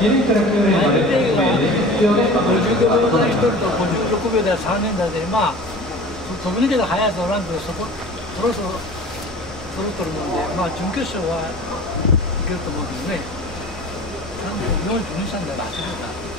2連から9連まで相手が必要で55秒台1人と56秒台3連打で、まあ、飛び抜けた速いやつおらんけど、そこ、そろそろ、そろとるもんで、まあ、準決勝はいけると思うけどね、34分したんだから走れるから。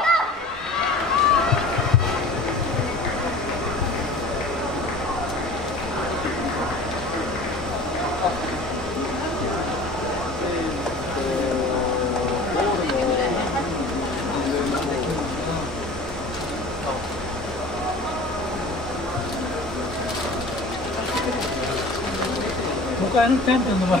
他のテントの場合、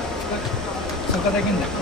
参加できるんだ。こ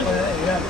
れいや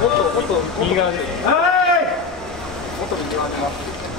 もっともっと右側で。はい。もっと右側でます。